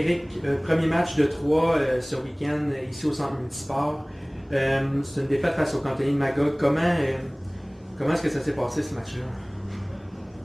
Eric, premier match de 3 ce week-end ici au Centre Multisport. c'est une défaite face au Cantonnier de Magog. Comment, comment est-ce que ça s'est passé ce match-là?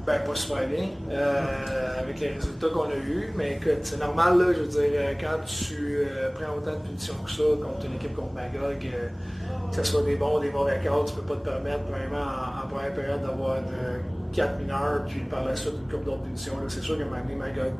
Ben, pas super bien, euh, avec les résultats qu'on a eus. Mais écoute, c'est normal, là, je veux dire, euh, quand tu euh, prends autant de punitions que ça contre une équipe contre Magog, que ce soit des bons ou des mauvais cas, tu peux pas te permettre vraiment en, première période d'avoir 4 mineurs, puis par la suite une couple d'autres punitions. C'est sûr que maintenant, Magog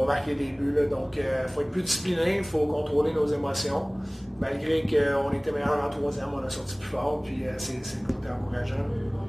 va marquer des buts. donc, il faut être plus discipliné, il faut contrôler nos émotions. Malgré qu'on était meilleur en troisième, on a sorti plus fort, puis c'est le côté encourageant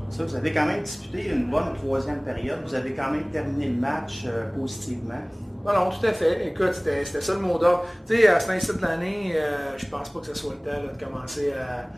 vous avez quand même disputé une bonne troisième période. Vous avez quand même terminé le match euh, positivement. Non, non, tout à fait. Écoute, c'était ça le mot d'ordre. Tu sais, à ce moment de l'année, euh, je pense pas que ce soit le temps de commencer à...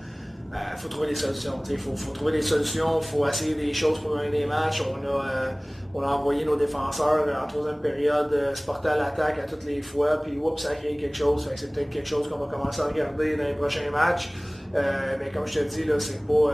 Il faut trouver des solutions. Il faut, trouver des solutions, il faut essayer des choses pour gagner des matchs. On a, euh, on a envoyé nos défenseurs en troisième période se porter à l'attaque à toutes les fois, puis oups, ça a créé quelque chose. C'est peut-être quelque chose qu'on va commencer à regarder dans les prochains matchs. mais comme je te dis, c'est pas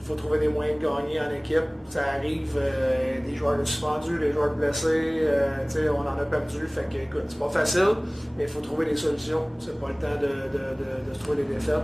il faut trouver des moyens de gagner en équipe. Ça arrive, euh, des joueurs de suspendus, des joueurs blessés, euh, on en a perdu. Fait que, écoute, c'est pas facile, mais il faut trouver des solutions. C'est pas le temps de, se trouver des défaites,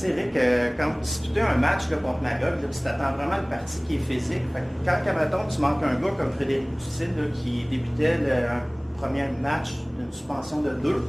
sais, Rick, euh, quand vous disputez un match là, contre Magog, tu t'attends vraiment une partie qui est physique. quand, Camaton, tu manques un gars comme Frédéric Dutil, qui débutait le premier match d'une suspension de deux,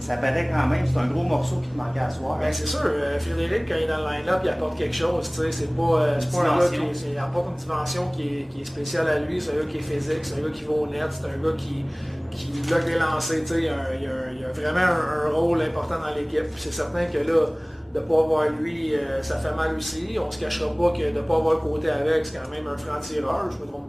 ça paraît quand même, c'est un gros morceau qui te manquait à soir. Ben, c'est sûr, euh, Frédéric, quand il est dans le line-up, il apporte quelque chose. C'est pas, euh, pas un gars qui il apporte une dimension qui est, qui est spéciale à lui, c'est un gars qui est physique, c'est un gars qui va au net, c'est un gars qui, qui bloque des lancers. Il, il, a, a vraiment un, un rôle important dans l'équipe. C'est certain que là, de ne pas avoir lui, euh, ça fait mal aussi. On ne se cachera pas que de ne pas avoir côté avec, c'est quand même un franc-tireur. Je me trompe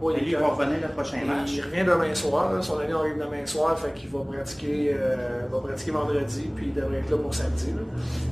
pas. Et lui, il va revenir le prochain match. Il revient demain soir. Son année arrive demain soir, fait qu'il va pratiquer, euh, va pratiquer vendredi, puis il devrait être là pour samedi.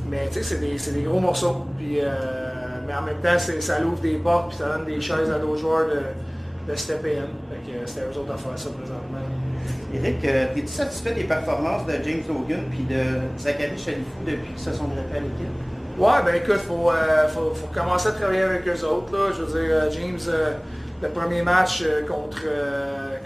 Mais tu sais, c'est des, gros morceaux. Puis, euh, mais en même temps, ça ouvre des portes, puis ça donne des chaises à nos joueurs de, de step in. C'était eux autres à faire ça présentement. Eric, euh, es-tu satisfait des performances de James Logan puis de Zachary Chalifou depuis qu'ils se sont greffés à l'équipe? Ouais, ben écoute, il euh, faut, faut, commencer à travailler avec eux autres. Là. Je veux dire, euh, James, le premier match contre,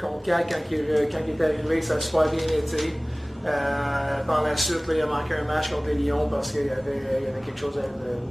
contre Cal, quand il, quand est arrivé, ça a super bien été. par la suite, il a manqué un match contre les Lions parce qu'il y avait, quelque chose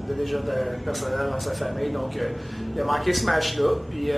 de, déjà personnel dans sa famille. Donc, il a manqué ce match-là. Puis,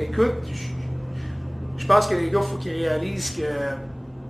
écoute, pense que les gars, il faut qu'ils réalisent que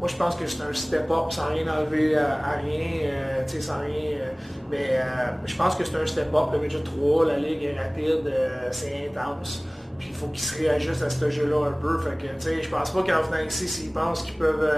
moi, je pense que c'est un step-up sans rien enlever à, rien, euh, tu sais, sans rien. Euh, mais euh, je pense que c'est un step-up. Le midget 3, la ligue est rapide, c'est intense. Puis il faut qu'ils se réajustent à ce jeu-là un peu. Fait que, tu sais, je pense pas qu'en venant ici, s'ils pensent qu'ils peuvent...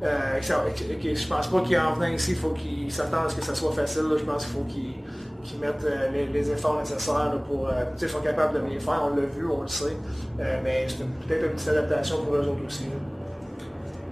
je pense pas qu'en venant ici, il faut qu'ils s'attendent à ce que ça soit facile. Je pense qu'il faut qu'ils qui mettent euh, les, efforts nécessaires pour... Euh, ils sont capables de les faire, on l'a vu, on le sait, euh, mais c'est peut-être une petite adaptation pour eux autres aussi.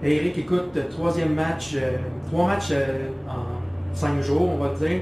Eric, écoute, troisième match, trois matchs en cinq jours, on va dire.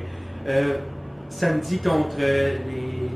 samedi contre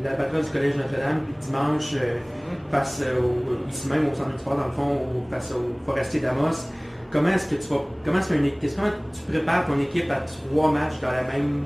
la bataille du Collège Notre-Dame, puis dimanche mm-hmm. face au, ici même au centre du sport, dans le fond, face au Forestier d'Amos. Comment est-ce que tu vas. Comment est-ce que tu prépares ton équipe à trois matchs dans la même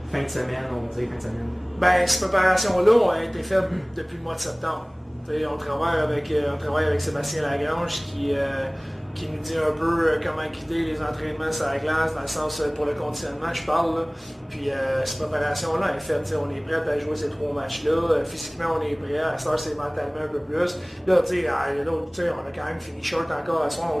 fin de semaine, on va dire fin de semaine? Ben, cette préparation-là a été faite depuis le mois de septembre. on travaille avec, euh, on travaille avec Sébastien Lagrange qui, euh, qui nous dit un peu euh, comment quitter les entraînements sur la glace, dans le sens euh, pour le conditionnement, je parle. Puis euh, cette préparation-là est faite. On est prêt à jouer ces trois matchs-là. physiquement, on est prêt. À ça, c'est mentalement un peu plus. Là, tu sais, on a quand même fini short encore à soir, on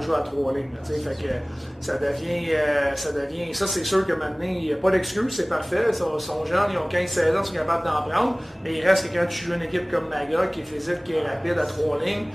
joue à trois lignes. Fait que ça devient. ça devient. Ça, c'est sûr que maintenant, il n'y a pas d'excuse, c'est parfait. Ils sont, ils ont 15-16 ans, ils sont capables d'en prendre. Mais il reste que quand tu joues une équipe comme Maga, qui est physique, qui est rapide à trois lignes,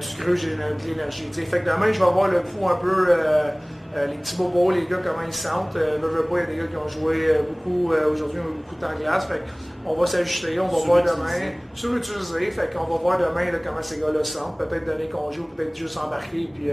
tu te gruges l'énergie. Fait que demain, je vais avoir le pouls un peu euh, euh, les petits bobos, les gars, comment ils se sentent. Euh, veux, pas, il y a des gars qui ont joué beaucoup aujourd'hui, beaucoup de temps de glace. Fait on va s'ajuster, on va voir demain, surutiliser, fait qu'on va voir demain comment ces gars-là se sentent, peut-être donner congé ou peut-être juste embarquer puis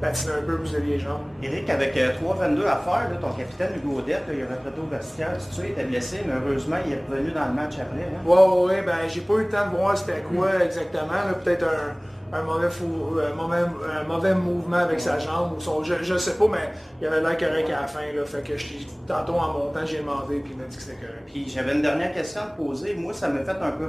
patiner un peu, vous les jambes. Eric, avec 3-22 à faire, ton capitaine Hugo Odette, il a retraité au vestiaire, tu sais, il était blessé, mais heureusement, il est revenu dans le match après. Hein? Ouais, ouais, ben j'ai pas eu le temps de voir c'était quoi exactement, peut-être un un mauvais, fou- un mauvais, mouvement avec sa jambe. Ou son, je, je sais pas, mais il avait l'air correct à la fin. Là, fait que je, tantôt en montant, j'ai demandé puis il m'a dit que c'était correct. Puis j'avais une dernière question à te poser. Moi, ça m'a fait un peu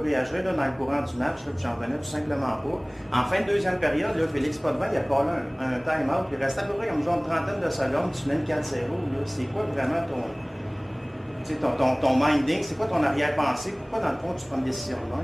réagir là, dans le courant du match, puis j'en revenais tout simplement pas. En fin de deuxième période, là, Félix Potvin, il a pas là un, un time-out. Il restait à peu près comme une trentaine de secondes, tu mènes 4-0. là. C'est quoi vraiment ton, ton, ton, ton minding? C'est quoi ton arrière-pensée? Pourquoi dans le fond tu prends une décision de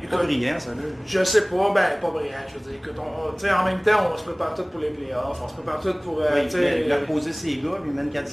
C'est pas brillant, ça, là. Je sais pas, ben pas brillant, je veux dire, écoute, on, en même temps, on se prépare tout pour les playoffs, on se prépare tout pour, euh, sais, il a reposé ses gars, puis il mène 4-0. quoi.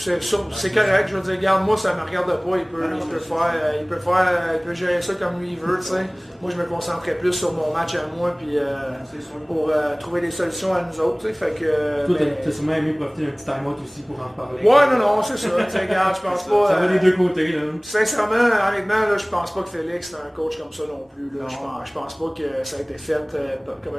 c'est sûr- c'est correct, je veux dire, regarde, moi ça me regarde pas, il peut, non, il peut c'est faire, euh, il peut faire, euh, il peut gérer ça comme lui il veut, tu sais. Moi je me concentrais plus sur mon match à moi, puis euh, C'est pour euh, trouver des solutions à nous autres, tu sais, fait que... Toi, mais- t'as- t'as sûrement aimé profiter d'un petit time-out aussi pour en parler. Ouais, non, non, c'est ça, regarde, je pense pas... Ça va euh, des deux côtés, là. Sincèrement, honnêtement, là, je pense pas que Félix est un coach comme ça non plus. Là. Non. Je, pense, je pense pas que ça a été fait, euh, comment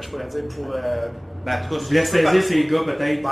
je pourrais dire, pour... euh, Ben, en tout cas, Je laisse saisir ses gars peut-être. Ben,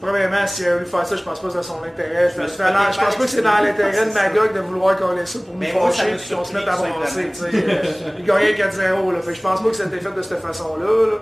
premièrement, s'il a voulu faire ça, je pense pas que c'est dans son intérêt. Je, pense pas que c'est dans l'intérêt de. Magog de vouloir coller ça pour nous fâcher puis qu'on se mette à sais. Euh, Il gagnait 4-0. Là. Fait que je pense pas que ça a été fait de cette façon-là. là.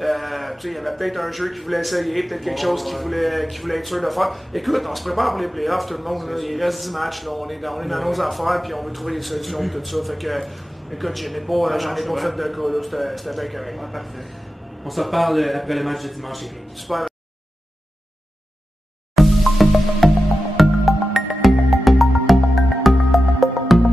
Euh, il y avait peut-être un jeu qu'il voulait essayer, peut-être quelque chose qu'il voulait, qu'il voulait être sûr de faire. Écoute, on se prépare pour les playoffs, tout le monde. là. Il reste 10 matchs. Là. On est dans, on est dans nos affaires puis on veut trouver des solutions et tout ça. Fait que, écoute, j'en ai pas, j'en ai pas fait de cas. là. C'était- bien correct. Parfait. On se reparle après le match de dimanche. Eric. Super.